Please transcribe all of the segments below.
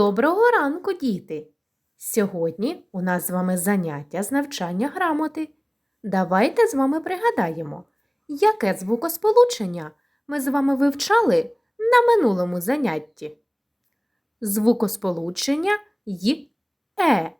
Доброго ранку, діти! Сьогодні у нас з вами заняття з навчання грамоти. Давайте з вами пригадаємо, яке звукосполучення ми з вами вивчали на минулому занятті. Звукосполучення й е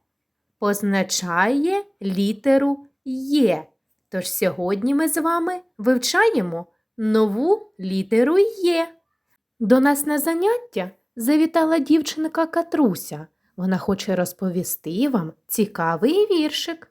позначає літеру Є. Тож сьогодні ми з вами вивчаємо нову літеру Є. До нас на заняття завітала дівчинка Катруся. Вона хоче розповісти вам цікавий віршик.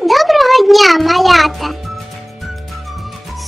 Доброго дня, малята!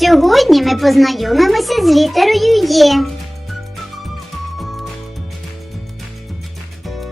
Сьогодні ми познайомимося з літерою Є.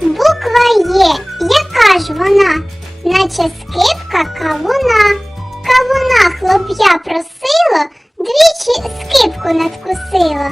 Буква Є. Яка ж вона? Наче скипка кавуна. Кавуна хлоп'я просило, двічі скипку надкусило.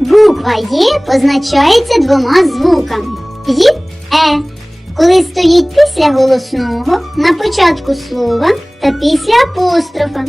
Буква Є позначається двома звуками Й Е. Коли стоїть після голосного на початку слова та після апострофа.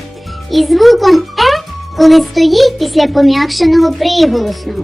І звуком Е, коли стоїть після пом'якшеного приголосного.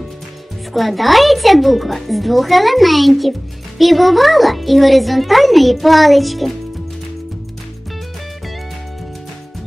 Складається буква з двох елементів півовала і горизонтальної палички.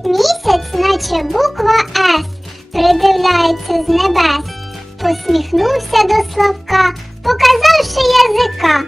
Місяць, наче буква С, придивляється з небес. Посміхнувся до Славка, показавши язика.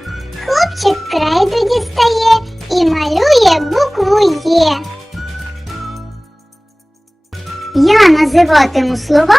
Хлопчик крейду дістає і малює букву Є. Я називатиму слова.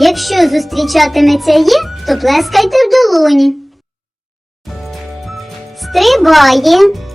Якщо зустрічатиметься є, то плескайте в долоні. Стрибає.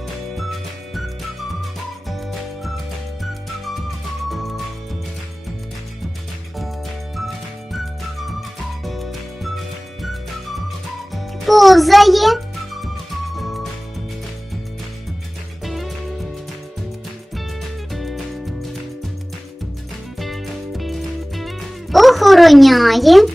Охороняє.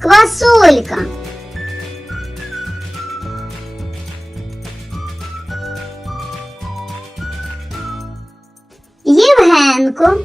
Квасолька. Євгенко.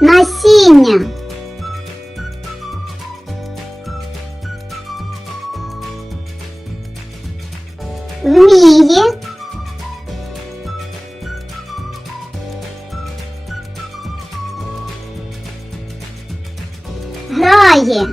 Насіння. Вміє. Грає.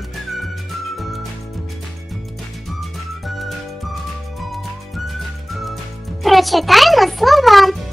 Прочитаємо слова.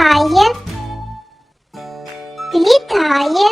Читає, літає,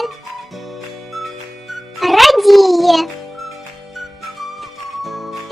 радіє,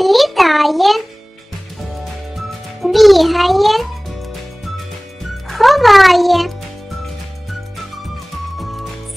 літає, бігає, ховає,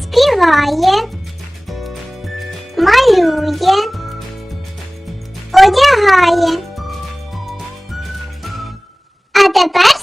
співає, малює, одягає. А тепер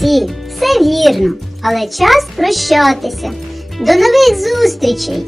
Молодці, все вірно, але час прощатися. До нових зустрічей!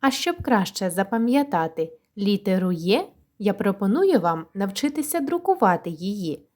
А щоб краще запам'ятати літеру Є, я пропоную вам навчитися друкувати її.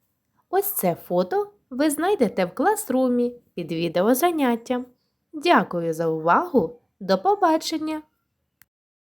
Ось це фото ви знайдете в класрумі під відеозаняттям. Дякую за увагу! До побачення!